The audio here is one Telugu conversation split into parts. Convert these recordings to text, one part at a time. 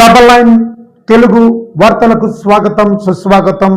డబల్ లైన్ తెలుగు వార్తలకు స్వాగతం సుస్వాగతం.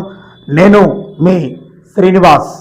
నేను మీ శ్రీనివాస్.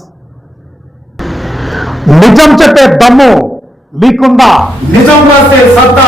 నిజం చెప్పే దమ్ము మీకుందా? నిజం రాసే సత్తా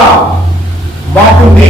మాకుంది.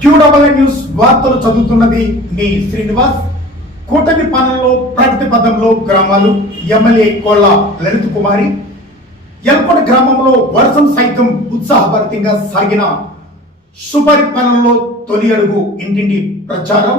క్యూడబల్ న్యూస్ వార్తలు చదువుతున్నది మీ శ్రీనివాస్. కూటమి పాలనలో ప్రగతి పదంలో గ్రామాలు ఎమ్మెల్యే కోళ్ళ లలిత్ కుమారి. ఎల్కొండ గ్రామంలో వర్షం సైతం ఉత్సాహభరితంగా సాగిన సుపరిపాలనలో తొలి అడుగు ఇంటింటి ప్రచారం.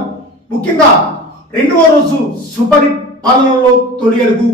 ముఖ్యంగా రెండవ రోజు సుపరిపాలనలో తొలి అడుగు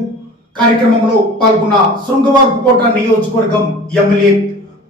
కార్యక్రమంలో పాల్గొన్న శృంగవార్పుకోట నియోజకవర్గం ఎమ్మెల్యే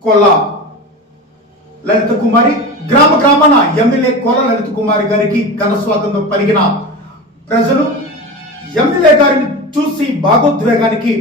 కొల్ల లలిత కుమారి గ్రామ గ్రామాన ఎమ్మెల్యే కోల లలిత కుమారి గారికి ఘన స్వాగతం పలికిన ప్రజలు ఎమ్మెల్యే గారిని చూసి భాగోద్వేగానికి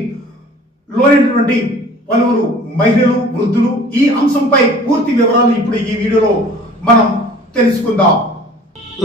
లోనైనటువంటి పలువురు మహిళలు వృద్ధులు ఈ అంశంపై పూర్తి వివరాలు ఇప్పుడు ఈ వీడియోలో మనం తెలుసుకుందాం.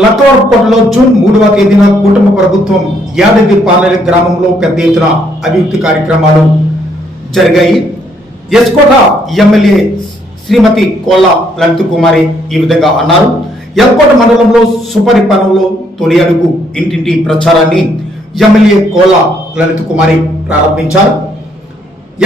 లక్కవరపుకోటలో జూన్ మూడవ తేదీన కుటుంబ ప్రభుత్వం యాదగిరి పాలెల గ్రామంలో పెద్ద ఎత్తున అభివృద్ధి కార్యక్రమాలు జరిగాయి. ఎస్కోట ఎమ్మెల్యే శ్రీమతి కోళ్ళ లలిత కుమారి ఈ విధంగా అన్నారు. ఎల్కోట మండలంలో సుపరిపాలనలో తొలి అడుగు ఇంటింటి ప్రచారాన్ని ఎమ్మెల్యే కోళ్ళ లలిత కుమారి ప్రారంభించారు.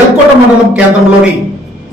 ఎల్కోట మండలం కేంద్రంలోని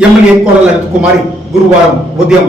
ఎమ్మెల్యే కోల లలిత కుమారి గురువారం ఉదయం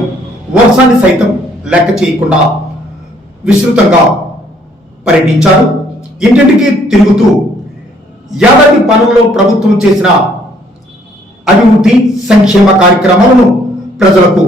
వర్షాన్ని సైతం లెక్క చేయకుండా విస్తృతంగా పర్యటించారు. ఇంటింటికి తిరుగుతూ యాదాది పనుల్లో ప్రభుత్వం చేసిన అభివృద్ధి సంక్షేమ కార్యక్రమాలను ప్రజలకు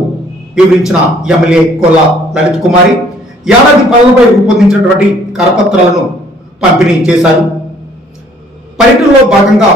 వివరించిన ఎమ్మెల్యే కోల లలిత్ కుమారి ఏడాది పనులపై రూపొందించినటువంటి కరపత్రాలను పంపిణీ చేశారు. పర్యటనలో భాగంగా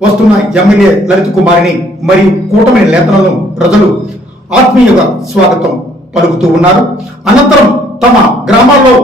వస్తున్న ఎమ్మెల్యే లలిత్ కుమారిని మరియు కూటమి నేతలను ప్రజలు ఆత్మీయంగా స్వాగతం పలుకుతూ ఉన్నారు. అనంతరం తమ గ్రామాల్లో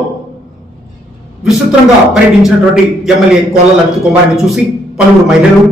విస్తృతంగా పర్యటించినటువంటి ఎమ్మెల్యే కోల్ల లలిత్ కుమారిని చూసి పలువురు మహిళలు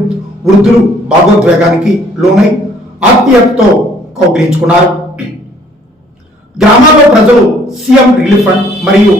వృద్ధులు భాగోద్వేగానికి లోనై ఆత్మీయతతో కౌగిలించుకున్నారు. గ్రామాల్లో ప్రజలు సీఎం రిలీఫ్ ఫండ్ మరియు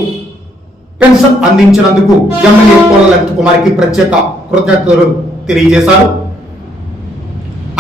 పెన్షన్ అందించినందుకు ఎమ్మెల్యే కోల్ల లలిత్ కుమారికి ప్రత్యేక కృతజ్ఞతలు తెలియజేశారు.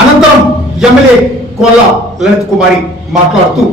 అనంతరం ఎమ్మెల్యే కోల్ల లలిత్ కుమారి మాట్లాడుతూ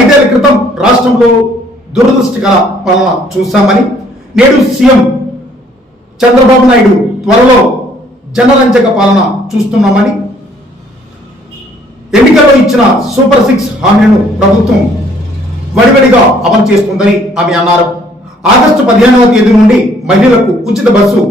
ఐదేళ్ళ క్రితం రాష్ట్రంలో దురదృష్టకర పాలన చూశామని నేడు సీఎం చంద్రబాబు నాయుడు త్వరలో జనరంజక పాలన చూస్తున్నామని ఎన్నికల్లో ఇచ్చిన సూపర్ సిక్స్ హామీలను ప్రభుత్వం వడివడిగా అమలు చేస్తుందని ఆమె అన్నారు. ఆగస్టు పదిహేనవ తేదీ నుండి మహిళలకు ఉచిత బస్సు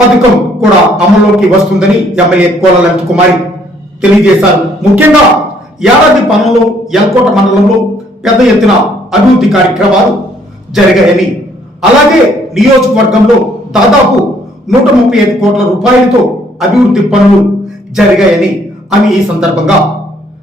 పథకం కూడా అమల్లోకి వస్తుందని ఎమ్మెల్యే కోల లలిత్ కుమారి తెలియజేశారు. ముఖ్యంగా ఏడాది పనుల్లో ఎల్కోట మండలంలో పెద్ద ఎత్తున అభివృద్ధి కార్యక్రమాలు జరిగాయని అలాగే నియోజకవర్గంలో దాదాపు నూట ముప్పై ఐదు కోట్ల రూపాయలతో అభివృద్ధి పనులు జరిగాయని ఆమె ఈ సందర్భంగా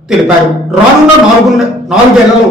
తెలిపారు. రానున్న నాలుగు నాలుగేళ్ళలో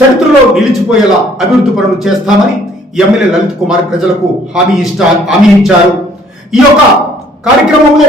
చరిత్రలో నిలిచిపోయేలా అభివృద్ధి పనులు చేస్తామని ఎమ్మెల్యే లలిత్ కుమార్ ప్రజలకు హామీ ఇష్ట హామీ ఇచ్చారు. ఈ యొక్క కార్యక్రమంలో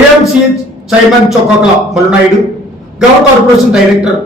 ఏఎంసీ చైర్మన్ చొక్కల మల్లునాయుడు గౌరవ కార్పొరేషన్ డైరెక్టర్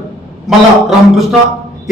మల్ల రామకృష్ణ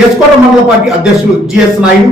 ఎస్కోట మండల పార్టీ అధ్యక్షులు జిఎస్ నాయుడు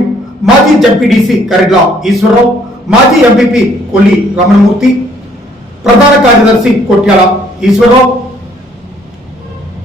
మాజీ జడ్పీడీసీ కరిడ్ల ఈశ్వరరావు మాజీ ఎంపీపీ కొల్లి రమణమూర్తి ప్రధాన కార్యదర్శి కొట్యాల ఈశ్వరరావు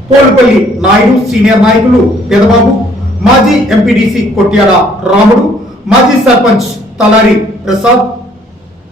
పోలుపల్లి నాయుడు సీనియర్ నాయకులు పెదబాబు మాజీ ఎంపీడీసీ కొట్యాల రాముడు మాజీ సర్పంచ్ తలారి ప్రసాద్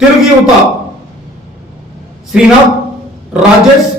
తెలుగు యువత శ్రీనాథ్ రాజేష్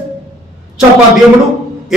చపాదేవుడు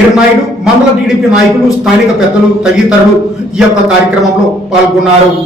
ఎర్నాయుడు మండల టీడీపీ నాయకులు స్థానిక పెద్దలు తదితరులు ఈ యొక్క కార్యక్రమంలో పాల్గొన్నారు.